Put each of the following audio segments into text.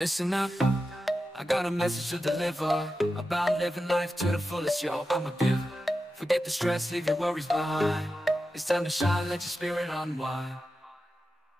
Listen up, I got a message to deliver About living life to the fullest, yo, I'ma give. Forget the stress, leave your worries behind. It's time to shine, let your spirit unwind.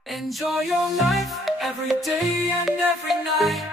Enjoy your life, every day and every night.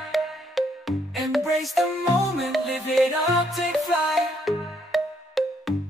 Embrace the moment, live it up, take flight.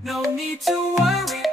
No need to worry,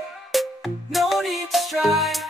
no need to strive.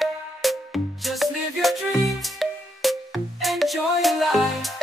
Just live your dreams, enjoy your life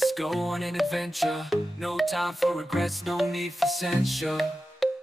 Let's go on an adventure. No time for regrets, no need for censure.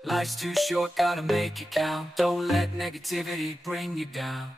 Life's too short, gotta make it count. Don't let negativity bring you down.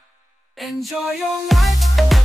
Enjoy your life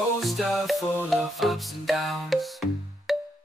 coaster full of ups and downs.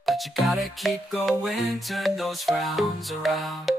But you gotta keep going, turn those frowns around.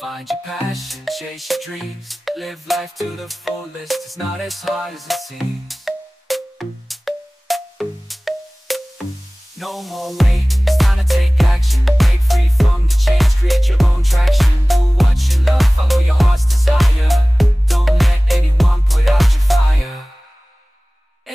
Find your passion, chase your dreams Live life to the fullest, it's not as hard as it seems No more wait,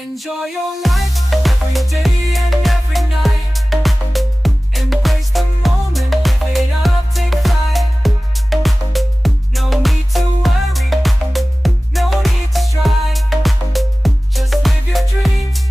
Enjoy your life, every day and every night Embrace the moment, live it up, take flight no need to worry, no need to strive. Just live your dreams,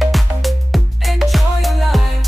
enjoy your life.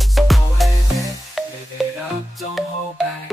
So go ahead, live it up, don't hold back.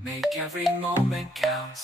Make every moment count,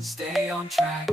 stay on track.